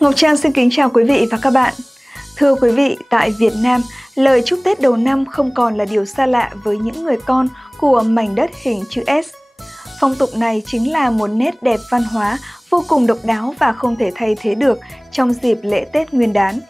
Ngọc Trang xin kính chào quý vị và các bạn. Thưa quý vị, tại Việt Nam, lời chúc Tết đầu năm không còn là điều xa lạ với những người con của mảnh đất hình chữ S. Phong tục này chính là một nét đẹp văn hóa vô cùng độc đáo và không thể thay thế được trong dịp lễ Tết Nguyên đán.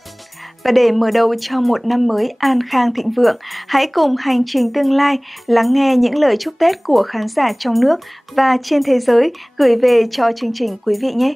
Và để mở đầu cho một năm mới an khang thịnh vượng, hãy cùng hành trình tương lai lắng nghe những lời chúc Tết của khán giả trong nước và trên thế giới gửi về cho chương trình quý vị nhé.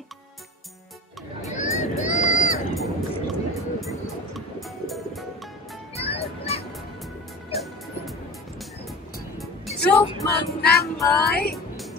Chúc mừng năm mới!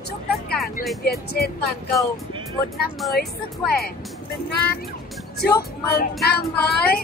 Chúc tất cả người Việt trên toàn cầu một năm mới sức khỏe, bình an. Chúc mừng năm mới!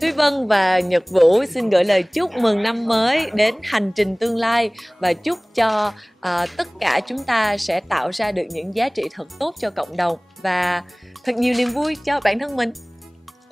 Thúy Vân và Nhật Vũ xin gửi lời chúc mừng năm mới đến hành trình tương lai và chúc cho uh, tất cả chúng ta sẽ tạo ra được những giá trị thật tốt cho cộng đồng và thật nhiều niềm vui cho bản thân mình.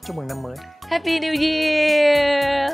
Chúc mừng năm mới. Happy New Year!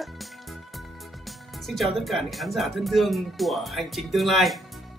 Xin chào tất cả những khán giả thân thương của hành trình tương lai.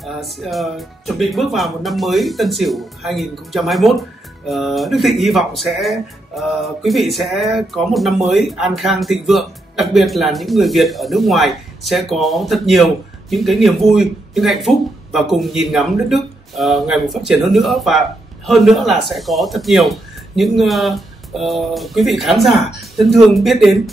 À, uh, chuẩn bị bước vào một năm mới Tân Sửu 2021. Uh, à, Đức Thịnh hy vọng sẽ uh, quý vị sẽ có một năm mới an khang thịnh vượng. Đặc biệt là những người Việt ở nước ngoài sẽ có thật nhiều những cái niềm vui, những hạnh phúc và cùng nhìn ngắm đất Đức uh, ngày một phát triển hơn nữa và hơn nữa là sẽ có thật nhiều những uh, uh, quý vị khán giả thân thương biết đến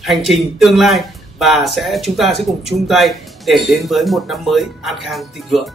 hành trình tương lai và sẽ chúng ta sẽ cùng chung tay để đến với một năm mới an khang thịnh vượng.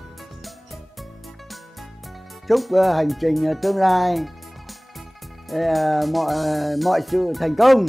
Chúc uh, hành trình uh, tương lai uh, mọi uh, mọi sự thành công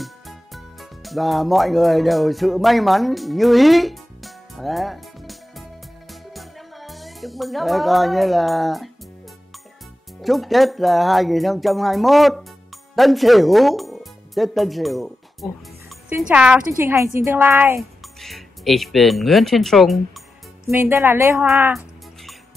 và mọi người đều sự may mắn như ý. Đấy. Chúc mừng năm Đấy, mới! coi như là chúc Tết là 2021 Tân Sửu. Tết Tân Sửu. Xin chào chương trình Hành trình tương lai. Ich bin Nguyen Thiên Trung. Mình tên là Lê Hoa.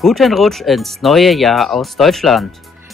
Guten Rutsch ins neue Jahr aus Deutschland.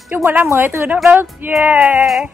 Chúc mừng năm mới từ nước Đức Yeah.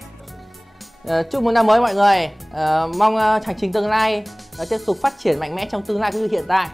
Ờ, chúc mừng năm mới mọi người. Ờ, mong ờ, hành trình tương lai ờ, tiếp tục phát triển mạnh mẽ trong tương lai cũng như hiện tại.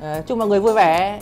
Ờ, chúc mọi người vui vẻ.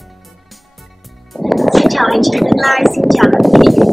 Xin chào hành trình tương lai, xin chào các quý vị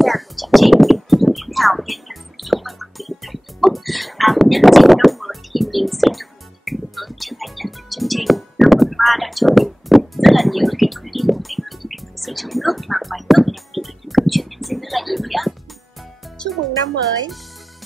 mừng năm mới.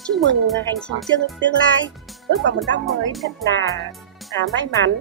Chúc mừng hành trình tương tương lai. Bước vào một năm mới thật là à, may mắn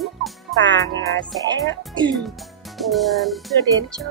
và à, sẽ ừ, đưa đến cho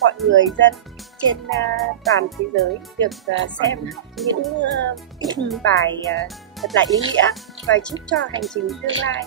mọi người dân trên à, toàn thế giới được à, xem những à, bài à, thật là ý nghĩa và chúc cho hành trình tương lai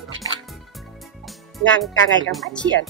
càng càng ngày càng phát triển.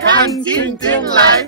Hành trình tương lai.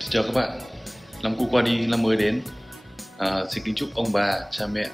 Xin chào các bạn Năm cũ qua đi, năm mới đến à, Xin kính chúc ông bà, cha mẹ,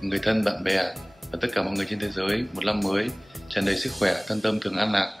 người thân, bạn bè Và tất cả mọi người trên thế giới Một năm mới tràn đầy sức khỏe, thân tâm thường an lạc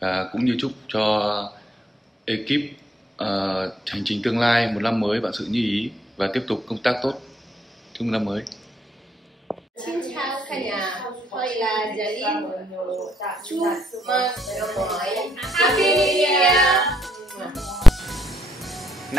à, Cũng như chúc cho ekip à, hành trình tương lai Một năm mới vạn sự như ý Và tiếp tục công tác tốt Chúc năm mới Xin chào cả nhà, tôi là Jalin. Chúc mừng năm mới. Happy New Year!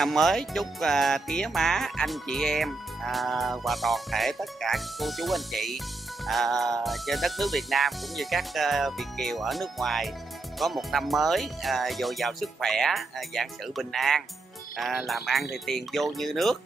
Năm mới chúc uh, tía má anh chị em uh, và toàn thể tất cả các cô chú anh chị uh, trên đất nước Việt Nam cũng như các uh, Việt kiều ở nước ngoài. Có một năm mới uh, dồi dào sức khỏe uh, dạng sự bình an uh, làm ăn thì tiền vô như nước.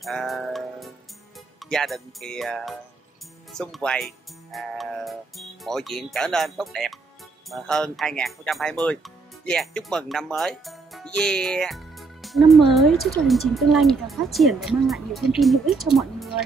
Uh, gia đình thì uh, vầy uh, mọi chuyện trở nên tốt đẹp hơn 2020 yeah chúc mừng năm mới. Yeah. Năm mới chúc cho hành trình tương lai ngày càng phát triển và mang lại nhiều thông tin hữu ích cho mọi người.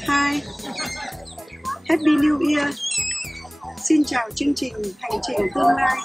Hi, Happy New Year. Xin chào chương trình Hành trình tương lai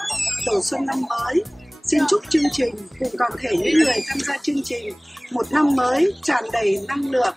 đầu xuân năm mới. Xin chúc chương trình cùng toàn thể những người tham gia chương trình một năm mới tràn đầy năng lượng,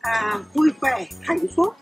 à, vui vẻ, hạnh phúc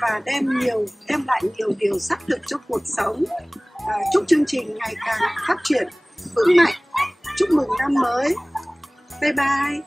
và đem nhiều đem lại nhiều điều xác thực cho cuộc sống. À, chúc chương trình ngày càng phát triển vững mạnh. Chúc mừng năm mới. Bye bye.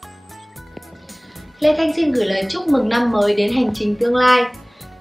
Lê Thanh xin gửi lời chúc mừng năm mới đến hành trình tương lai.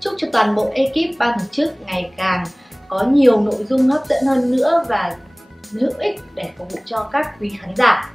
Chúc cho toàn bộ ekip ban tổ chức ngày càng có nhiều nội dung hấp dẫn hơn nữa và hữu ích để phục vụ cho các quý khán giả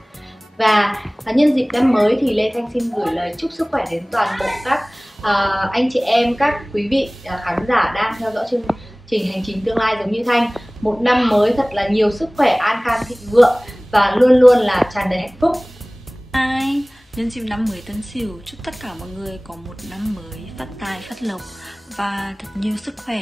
và nhân dịp năm mới thì Lê Thanh xin gửi lời chúc sức khỏe đến toàn bộ các uh, anh chị em các quý vị uh, khán giả đang theo dõi chương trình hành trình tương lai giống như Thanh một năm mới thật là nhiều sức khỏe an khang thịnh vượng và luôn luôn là tràn đầy hạnh phúc Ai Nhân dịp năm mới Tân Sửu, chúc tất cả mọi người có một năm mới phát tài phát lộc và thật nhiều sức khỏe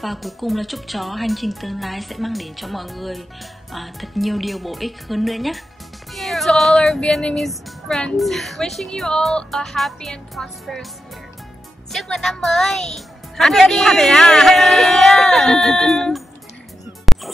và cuối cùng là chúc cho hành trình tương lai sẽ mang đến cho mọi người uh, thật nhiều điều bổ ích hơn nữa nhé. To all our Vietnamese friends, wishing you all a happy and prosperous year. Chúc mừng năm mới. Happy New Year!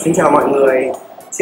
Xin chào mọi người.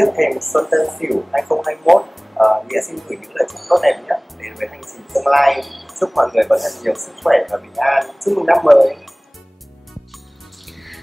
Trước thềm Xuân Tân Sửu 2021, uh, Nghĩa xin gửi những lời chúc tốt đẹp nhất đến với hành trình tương lai. Chúc mọi người có thật nhiều sức khỏe và bình an. Chúc mừng năm mới.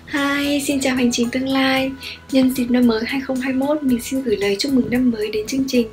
Hi, xin chào hành trình tương lai Nhân dịp năm mới 2021, mình xin gửi lời chúc mừng năm mới đến chương trình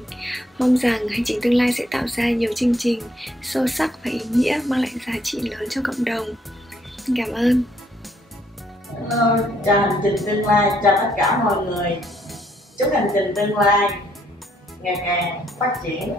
Mong rằng hành trình tương lai sẽ tạo ra nhiều chương trình sâu sắc và ý nghĩa mang lại giá trị lớn cho cộng đồng Xin cảm ơn Hello, chào hành trình tương lai, chào tất cả mọi người Chúc hành trình tương lai ngày càng phát triển,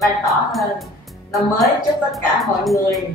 lan tỏa hơn Năm mới chúc tất cả mọi người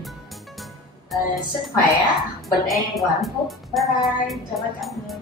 uh, sức khỏe, bình an và hạnh phúc. Bye bye, chào tất cả mọi người.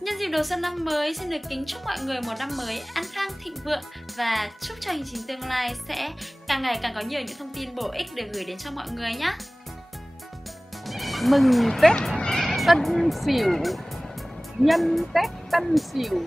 Nhân dịp đầu xuân năm mới, xin được kính chúc mọi người một năm mới an khang thịnh vượng và chúc cho hành trình tương lai sẽ càng ngày càng có nhiều những thông tin bổ ích để gửi đến cho mọi người nhé. Mừng Tết Tân Sửu Nhân Tết Tân Sửu,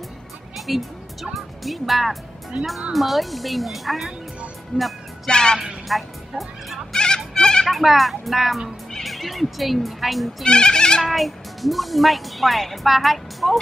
Kính chúc quý bạn năm mới bình an, ngập tràn hạnh phúc chúc các bạn làm chương trình, hành trình tương lai luôn mạnh khỏe và hạnh phúc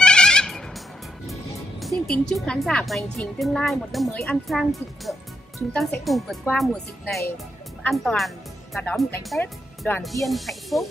Xin kính chúc khán giả của hành trình tương lai một năm mới an khang, thịnh vượng. Chúng ta sẽ cùng vượt qua mùa dịch này an toàn và đón một cái Tết đoàn viên hạnh phúc.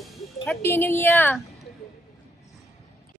Happy New Year!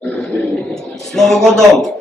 Hello con Tổng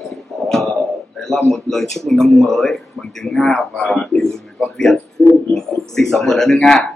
ờ, Đấy là một lời chúc mừng năm mới bằng tiếng Nga và từ người con Việt. Ờ, sinh sống ở đất nước Nga.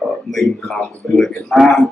Ờ, mình là một người Việt Nam.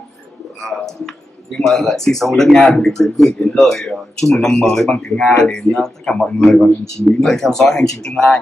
Nhưng mà lại sinh sống ở đất Nga thì mình muốn gửi đến lời chúc mừng năm mới bằng tiếng Nga đến tất cả mọi người và chính những người theo dõi hành trình tương lai.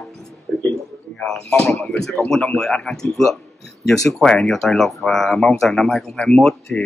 Mong là mọi người sẽ có một năm mới an khang thịnh vượng, nhiều sức khỏe, nhiều tài lộc và mong rằng năm 2021 thì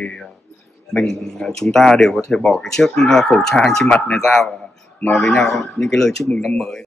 mình ờ, chúng ta đều có thể bỏ cái chiếc ờ, khẩu trang trên mặt này ra và nói với nhau những cái lời chúc mừng năm mới.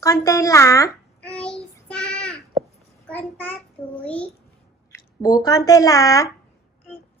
Con tên là? Aisa Con 3 tuổi Bố con tên là?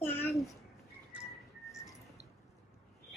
Chan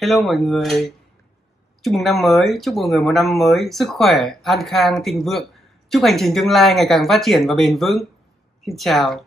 Hello mọi người. Chúc mừng năm mới, chúc mọi người một năm mới sức khỏe, an khang, thịnh vượng. Chúc hành trình tương lai ngày càng phát triển và bền vững. Xin chào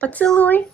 Поцелуй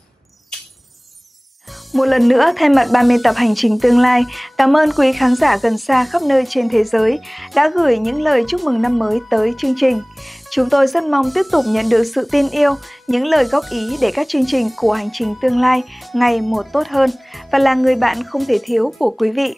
Một lần nữa, thay mặt ban biên tập Hành trình tương lai, cảm ơn quý khán giả gần xa khắp nơi trên thế giới đã gửi những lời chúc mừng năm mới tới chương trình. Chúng tôi rất mong tiếp tục nhận được sự tin yêu, những lời góp ý để các chương trình của Hành trình tương lai ngày một tốt hơn và là người bạn không thể thiếu của quý vị.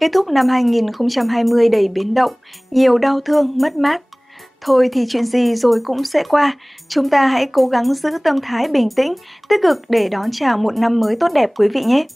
Kết thúc năm 2020 đầy biến động, nhiều đau thương, mất mát. Thôi thì chuyện gì rồi cũng sẽ qua, chúng ta hãy cố gắng giữ tâm thái bình tĩnh, tích cực để đón chào một năm mới tốt đẹp quý vị nhé.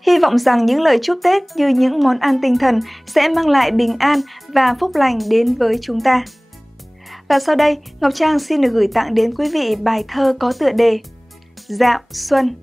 Hy vọng rằng những lời chúc Tết như những món ăn tinh thần sẽ mang lại bình an và phúc lành đến với chúng ta. Và sau đây, Ngọc Trang xin được gửi tặng đến quý vị bài thơ có tựa đề Dạo Xuân.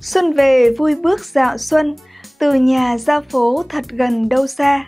Xuân về vui bước dạo xuân, từ nhà ra phố thật gần đâu xa.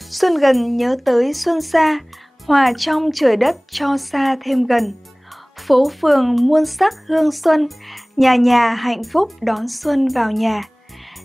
Xuân gần nhớ tới xuân xa, hòa trong trời đất cho xa thêm gần. Phố phường muôn sắc hương xuân, nhà nhà hạnh phúc đón xuân vào nhà.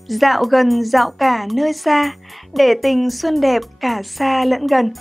Dạo gần dạo cả nơi xa, để tình xuân đẹp cả xa lẫn gần.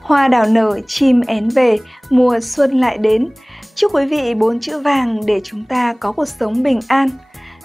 Hoa đào nở, chim én về, mùa xuân lại đến. Chúc quý vị bốn chữ vàng để chúng ta có cuộc sống bình an,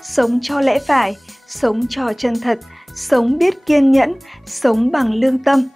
sống cho lẽ phải, sống cho chân thật, sống biết kiên nhẫn, sống bằng lương tâm.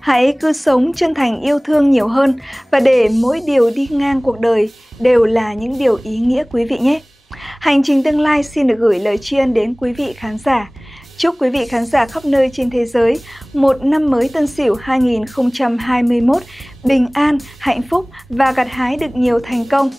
Hãy cứ sống chân thành yêu thương nhiều hơn và để mỗi điều đi ngang cuộc đời đều là những điều ý nghĩa quý vị nhé. Hành trình tương lai xin được gửi lời tri ân đến quý vị khán giả. Chúc quý vị khán giả khắp nơi trên thế giới một năm mới Tân Sửu 2021 bình an, hạnh phúc và gặt hái được nhiều thành công.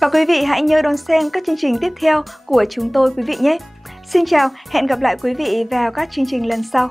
Và quý vị hãy nhớ đón xem các chương trình tiếp theo của chúng tôi quý vị nhé. Xin chào, hẹn gặp lại quý vị vào các chương trình lần sau.